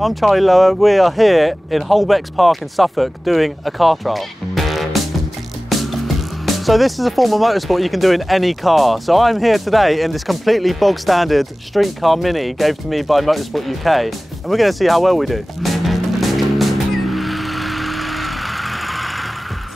I'm Charlie Lower. We are here in Holbecks Park in Suffolk doing a car trial. So this is a form of motorsport you can do in any car. So I'm here today in this completely bog standard street car mini gave to me by Motorsport UK and we're going to see how well we do.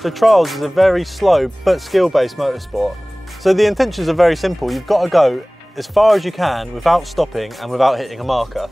So trials is a very slow but skill-based motorsport. So the intentions are very simple. You've got to go as far as you can without stopping and without hitting a marker.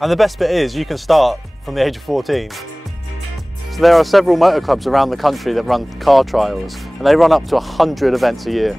And the best bit is you can start from the age of 14. So there are several motor clubs around the country that run car trials and they run up to 100 events a year.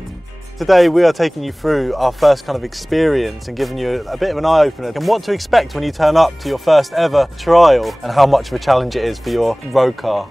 Today we are taking you through our first kind of experience and giving you a bit of an eye-opener and what to expect when you turn up to your first ever trial and how much of a challenge it is for your road car.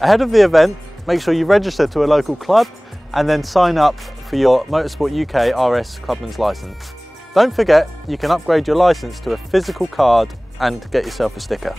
Ahead of the event, make sure you register to a local club and then sign up for your Motorsport UK RS Clubman's licence. Don't forget, you can upgrade your licence to a physical card and get yourself a sticker.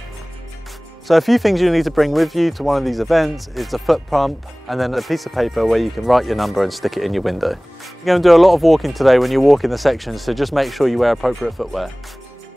So a few things you need to bring with you to one of these events is a foot pump and then a piece of paper where you can write your number and stick it in your window. You're going to do a lot of walking today when you walk in the sections, so just make sure you wear appropriate footwear.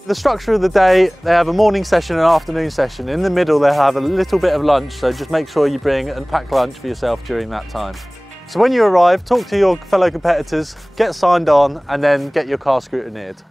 The structure of the day, they have a morning session and afternoon session. In the middle, they have a little bit of lunch, so just make sure you bring a packed lunch for yourself during that time. So when you arrive, talk to your fellow competitors, get signed on, and then get your car scrutineered.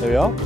There we are.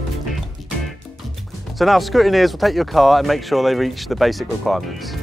So now scrutineers will take your car and make sure they reach the basic requirements.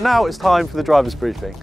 Now it's time for the driver's briefing.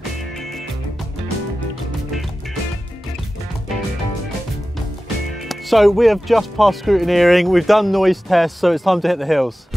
So we have just passed scrutineering, we've done noise tests, so it's time to hit the hills.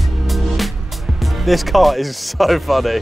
This car is so funny.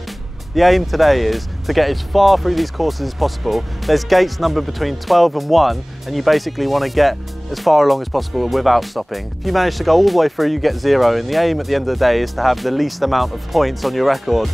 The aim today is to get as far through these courses as possible. There's gates numbered between 12 and 1 and you basically want to get as far along as possible without stopping. If you manage to go all the way through you get zero and the aim at the end of the day is to have the least amount of points on your record.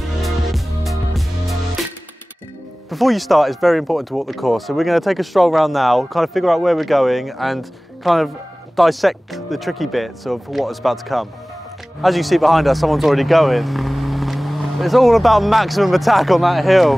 Before you start it's very important to walk the course so we're going to take a stroll around now, kind of figure out where we're going and kind of dissect the tricky bits of what is about to come. As you see behind us someone's already going. It's all about maximum attack on that hill.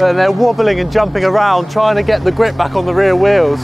And they're wobbling and jumping around, trying to get the grip back on the rear wheels.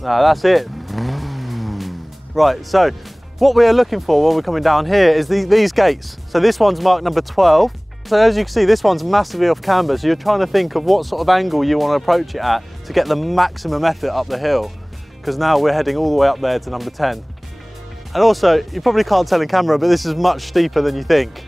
No, that's it. Right, so what we are looking for when we're coming down here is the, these gates. So this one's marked number 12. So as you can see, this one's massively off camber. So you're trying to think of what sort of angle you want to approach it at to get the maximum effort up the hill. Because now we're heading all the way up there to number 10. And also, you probably can't tell in camera, but this is much steeper than you think.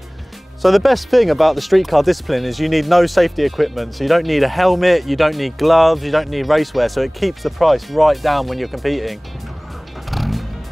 So the best thing about the streetcar discipline is you need no safety equipment. So you don't need a helmet, you don't need gloves, you don't need racewear. So it keeps the price right down when you're competing.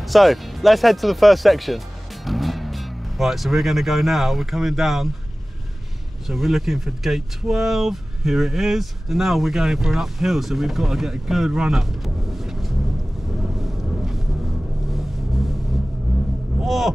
So let's head to the first section. Right, so we're gonna go now. We're coming down. So we're looking for gate 12. Here it is. And now we're going for an uphill. So we've got to get a good run up. Oh!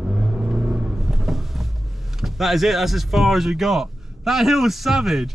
That is it, that's as far as we got. That hill was savage.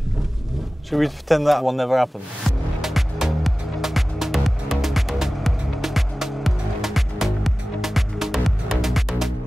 Should we pretend that one never happened?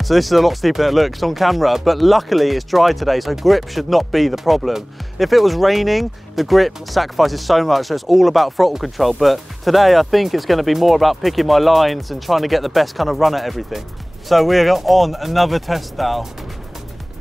So this is a lot steeper than it looks on camera, but luckily it's dry today, so grip should not be the problem. If it was raining, the grip sacrifices so much, so it's all about throttle control. But today I think it's gonna be more about picking my lines and trying to get the best kind of run at everything. So we're on another test now.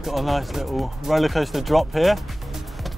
Got a nice little roller coaster drop here.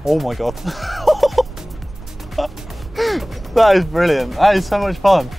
Oh my God. that is brilliant. That is so much fun.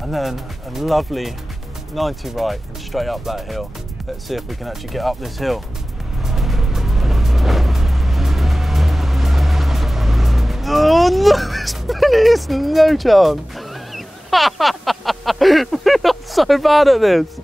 And then a lovely 90 right and straight up that hill. Let's see if we can actually get up this hill. Oh no, this is no chance. We're not so bad at this.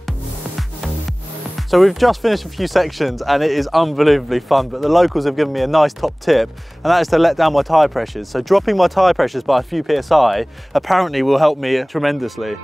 So we've just finished a few sections and it is unbelievably fun, but the locals have given me a nice top tip, and that is to let down my tyre pressures. So dropping my tyre pressures by a few PSI apparently will help me tremendously.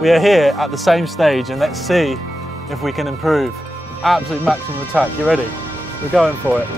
We are here at the same stage and let's see if we can improve. Absolute maximum attack, you ready? We're going for it.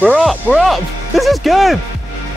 We're up, we're up! This is good!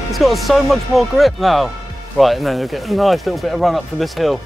It's got so much more grip now. Right, and then we'll get a nice little bit of run up for this hill.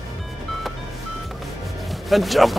And jump.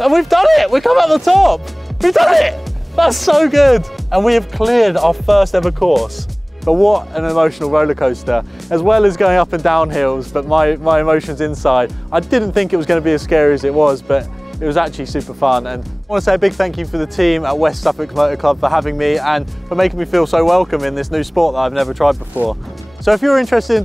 And we've done it! We come out the top! We've done it! That's so good! And we have cleared our first ever course. but what an emotional roller coaster. As well as going up and down hills, but my, my emotions inside. I didn't think it was going to be as scary as it was, but it was actually super fun. And I want to say a big thank you for the team at West Suffolk Motor Club for having me and for making me feel so welcome in this new sport that I've never tried before. So if you're interested in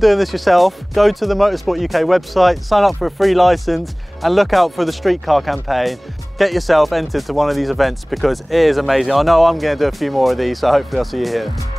doing this yourself, go to the Motorsport UK website, sign up for a free license and look out for the streetcar campaign. Get yourself entered to one of these events because it is amazing. I know I'm going to do a few more of these, so hopefully I'll see you here.